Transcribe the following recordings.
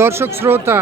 দর্শক শ্রোতা,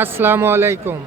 আসসালামু আলাইকুম।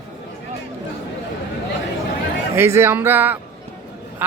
এই যে আমরা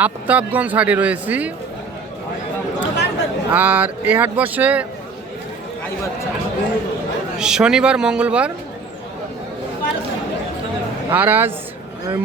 আফতাবগঞ্জ হাটে রয়েছি। আর এই হাট বসে শনিবার, মঙ্গলবার। আর আজ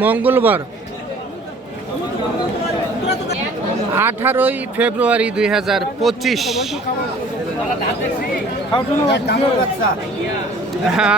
মঙ্গলবার, আঠারোই ফেব্রুয়ারি দুই হাজার পঁচিশ।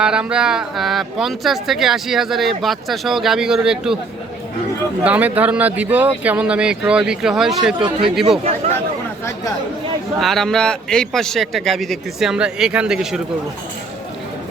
আর আমরা পঞ্চাশ থেকে আশি হাজারে বাচ্চা সহ গাবি গরুর একটু দামের ধারণা দিব, কেমন দামে ক্রয় বিক্রয় হয় সেই তথ্যই দিব। আর আমরা এই পাশে একটা গাবি দেখতেছি, আমরা এখান থেকে শুরু করব।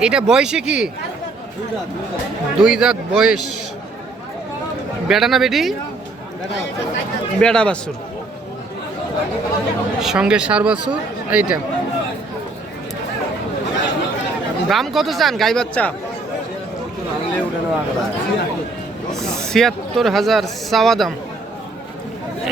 এটা বয়সে কি? দুই দাঁত বয়স। বেড়া না বেটি? বেড়া বাছুর। সঙ্গে সার বাছুর, এইটা। দাম কত চান গাই বাচ্চা? ছিয়াত্তর হাজার চাওয়া দাম।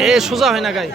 এ সোজা হয় না গাই।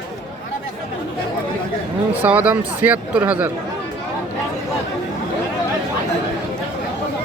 চাওয়া দাম ছিয়াত্তর হাজার।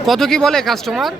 কত কি বলে কাস্টমার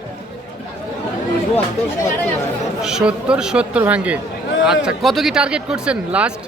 সত্তর সত্তর ভাঙ্গে। আচ্ছা কত কি টার্গেট করছেন লাস্ট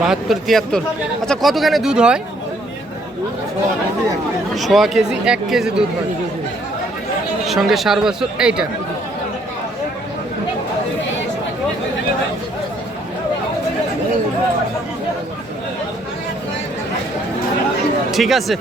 বাহাত্তর তিয়াত্তর। আচ্ছা কতখানে দুধ হয়? সোয়া কেজি, এক কেজি দুধ হয়। সঙ্গে সার বছর এইটা। ঠিক আছে।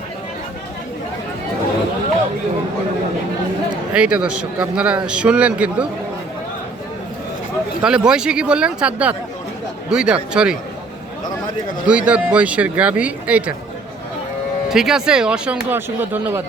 এইটা দর্শক, আপনারা শুনলেন কিন্তু। তাহলে বয়সে কি বললেন? চার দাঁত? দুই দাঁত সরি দুই দাঁত বয়সের গাভী, এইটা। ঠিক আছে অসংখ্য অসংখ্য ধন্যবাদ।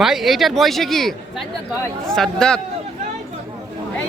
ভাই এইটার বয়সে কি? চাইজাত ভাই। চার দাঁত এই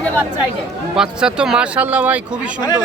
বাচ্চা তো মার্শাল্লাহ ভাই খুবই সুন্দর।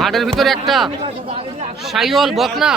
হাটের ভিতরে একটা সাইওয়াল বকনা।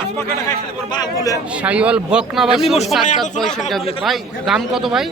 সাইওয়াল বকনা বা চার দাঁত বয়সের গাভী। ভাই দাম কত ভাই?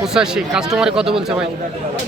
পঁচাশি কাস্টমারে কত বলছে ভাই?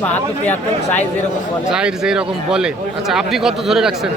বাহাত্তর তিয়াত্তর সাইজ এরকম বলে। জাহির যে রকম বলে। আচ্ছা আপনি কত ধরে রাখছেন?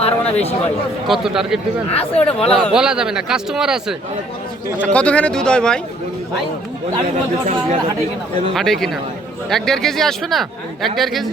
তো না বেশি ভাই। কত টার্গেট দিবেন? আছে ওটা বলা। বলা যাবে না কাস্টমার আছে। আচ্ছা কতখানে দুধ হয় ভাই? পারব হাটে কিনা। এক দেড় কেজি আসবে না? এক দেড় কেজি?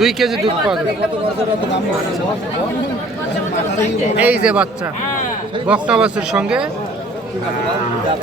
দুই কেজি দুধ পাওয়া যাবে। এই যে বাচ্চা বকটা বাচ্চার সঙ্গে।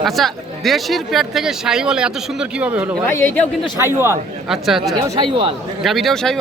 আচ্ছা দেশির পেট থেকে শাহি এত সুন্দর কীভাবে হলো ভাই? এইটাও কিন্তু সাইওয়াল আচ্ছা আচ্ছা। সাইওয়াল গাবিটাও শাহি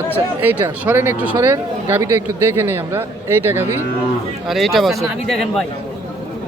আচ্ছা এইটা সরেন একটু সরেন গাবিটা একটু দেখে নেই আমরা। এইটা গাবি আর এইটা বাছুর। আমি দেখেন ভাই।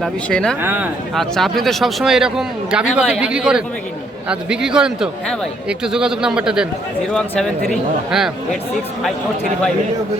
গাবি সেই না? হ্যাঁ। আচ্ছা আপনি তো সবসময় এরকম গাবি হ্যাঁ বিক্রি করেন? কিনি। আচ্ছা বিক্রি করেন তো? হ্যাঁ ভাই। একটু যোগাযোগ নাম্বারটা দেন। জিরো ওয়ান সেভেন থ্রি হ্যাঁ। Eight six five four three five.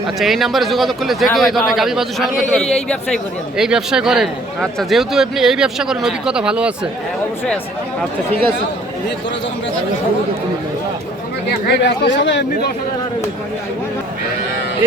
আচ্ছা এই নাম্বারে যোগাযোগ করলে যে কেউ এই ধরনের গাবি সংগ্রহ করতে পারবে। এই ব্যবসায় করি এই ব্যবসা করেন? আচ্ছা যেহেতু আপনি এই ব্যবসা করেন অভিজ্ঞতা ভালো আছে। হ্যাঁ, অবশ্যই আছে। আচ্ছা ঠিক আছে।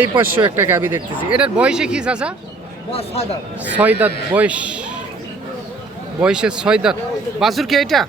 এই পাঁচশো একটা গাবি দেখতেছি। এটার বয়সে কি চাচা? ছয় দাঁত বয়স। বয়সে ছয় দাঁত। বাছুর কি এটা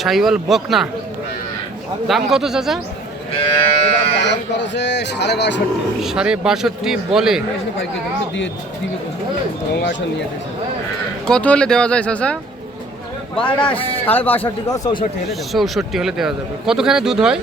সাইওয়াল বকনা। দাম কত চাচা? সাড়ে বাষট্টি বলে। কত হলে দেওয়া যায় বারোটা সাড়ে বাষট্টি কর চৌষট্টি হলে চৌষট্টি হলে দেওয়া যাবে কতখানে দুধ হয়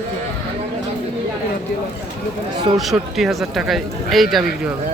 চৌষট্টি হাজার টাকায় এইটা বিক্রি হবে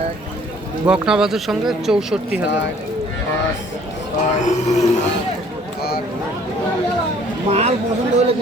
বকনা বাছুর সঙ্গে চৌষট্টি হাজার মাল পছন্দ হলে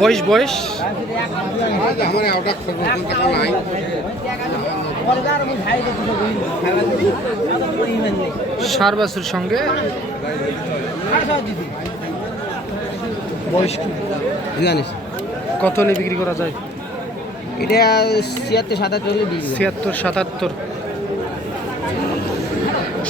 বয়স বয়স? সার বাছুর সঙ্গে? বয়স জানিস কত হলে বিক্রি করা যায়? এটা ছিয়াত্তর, সাতাত্তর। ছিয়াত্তর সাতাত্তর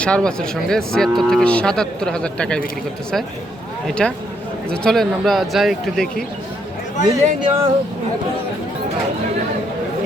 সার বাছুর সঙ্গে ছিয়াত্তর থেকে সাতাত্তর হাজার টাকায় বিক্রি করতে চায়। এটা? চলেন, আমরা যাই একটু দেখি।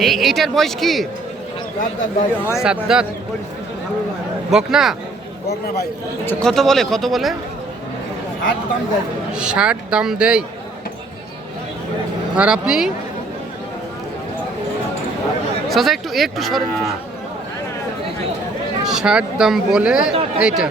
এই এইটার বয়স কি? সাদ্দাত। বকনা? আচ্ছা কত বলে কত বলে? ষাট দাম দেয়। আর আপনি? একটু একটু সরেন। ষাট দাম বলে এইটা।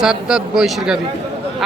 সাত দাঁত বয়সের গাবি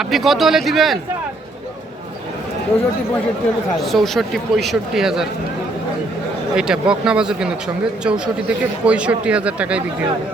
আপনি কত হলে দিবেন? চৌষট্টি পঁয়ষট্টি হাজার। এইটা বকনা বাজার কিন্তু সঙ্গে চৌষট্টি থেকে পঁয়ষট্টি হাজার টাকায় বিক্রি হবে।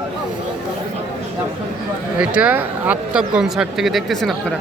এটা আফতাবগঞ্জ হাট থেকে দেখতেছেন আপনারা?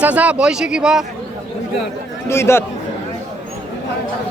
চাচা বয়সে কি বা? দুই দাঁত।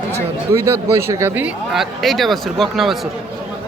আচ্ছা দুই দাঁত বয়সের গাবি আর এইটা বাছুর বকনা বাছুর।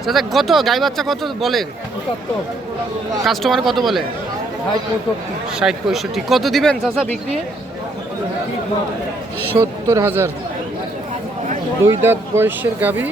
চাচা কত? গাই বাচ্চা কত বলে? কাস্টমার কত বলে? ষাট পঁয়ষট্টি। কত দিবেন চাচা বিক্রি? সত্তর হাজার। দুই দাঁত বয়সের গাভী।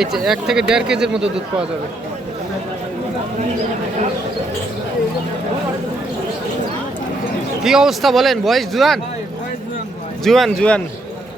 এই যে এক থেকে দেড় কেজির মতো দুধ পাওয়া যাবে। কি অবস্থা বলেন? বয়স জুয়ান? জুয়ান জুয়ান।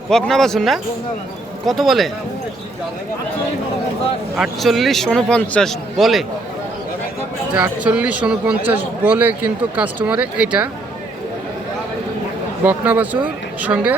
বকনা বাসুন না? কত বলে? আটচল্লিশ উনপঞ্চাশ বলে। যে আটচল্লিশ উনপঞ্চাশ বলে কিন্তু কাস্টমারে এইটা বকনা বাছুর সঙ্গে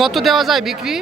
কত দেওয়া যায় বিক্রি?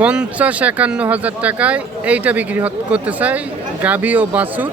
পঞ্চাশ একান্ন হাজার টাকায় এইটা বিক্রি করতে চাই গাবি ও বাছুর।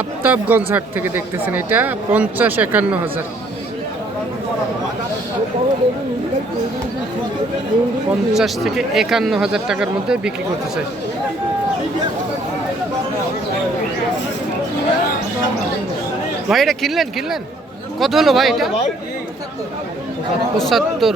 আফতাবগঞ্জ হাট থেকে দেখতেছেন এটা, পঞ্চাশ একান্ন হাজার। পঞ্চাশ থেকে একান্ন হাজার টাকার মধ্যে বিক্রি করতে চাই। ভাই, এটা কিনলেন কিনলেন? কত হলো ভাই এটা? পঁচাত্তর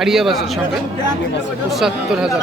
আড়িয়া বাসের সঙ্গে। পঁচাত্তর হাজার।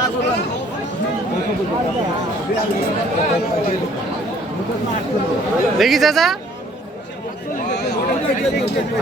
দেখি, চাচা।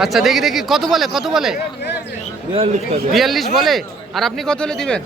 আচ্ছা দেখি দেখি কত বলে কত বলে? বিয়াল্লিশ বলে? আর আপনি কত হলে দিবেন?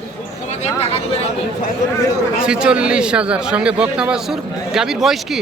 ছিচল্লিশ হাজার। সঙ্গে বকনা বাসুর। গাভীর বয়স কি?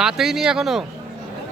দাঁতেই নি এখনও?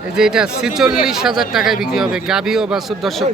এই যে এটা ছিচল্লিশ হাজার টাকায় বিক্রি হবে। গাভী ও বাসুর দর্শক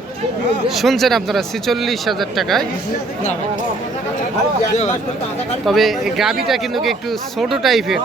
শুনছেন আপনারা ছিচল্লিশ হাজার টাকায়। তবে এই গাভীটা কিন্তু একটু ছোট টাইপের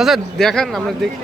চাচা, দেখান, আমরা দেখি।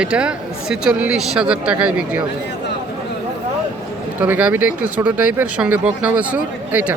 এইটা ছিচল্লিশ হাজার টাকায় বিক্রি হবে। তবে গাভীটা একটু ছোট টাইপের, সঙ্গে বকনা এইটা।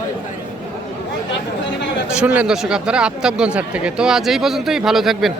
শুনলেন দর্শক আপনারা, আফতাবগঞ্জ হাট থেকে। তো আজ এই পর্যন্তই, ভালো থাকবেন।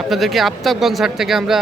আপনাদেরকে আফতাবগঞ্জ হাট থেকে আমরা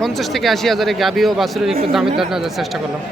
পঞ্চাশ থেকে আশি হাজারে গাভী ও বাছুরের একটু দামের দেওয়ার চেষ্টা করলাম।